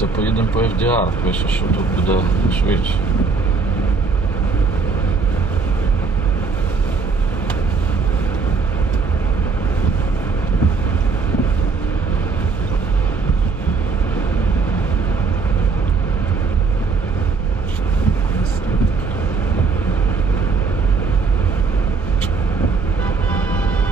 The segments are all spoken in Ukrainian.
Ну, То поїдемо по FDR, пише, що тут буде швидше.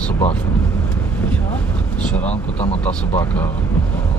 собака. Що? ранку там ота собака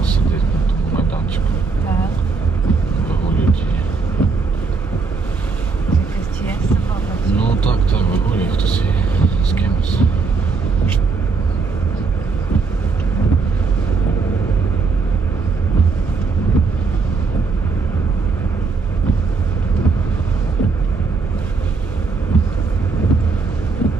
о, сидить на тому майданчику. Так. Вигулюють її. Якась чиясь собака? Ну так, так, вигулює хтось її з кимось.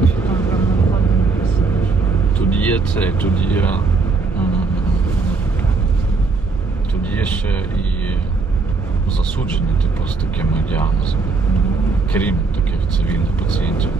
Якщо там прямо на вході написано, що Тут є це, тут є. м, Тут є ще і засуджені, типу, з такими діагнозами. Крім таких цивільних пацієнтів.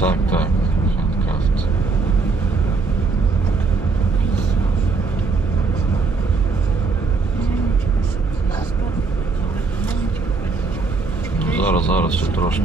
Так, так. Handcuffed. Ну, зараз, зараз ще трошки.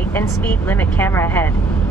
Light and speed limit camera ahead.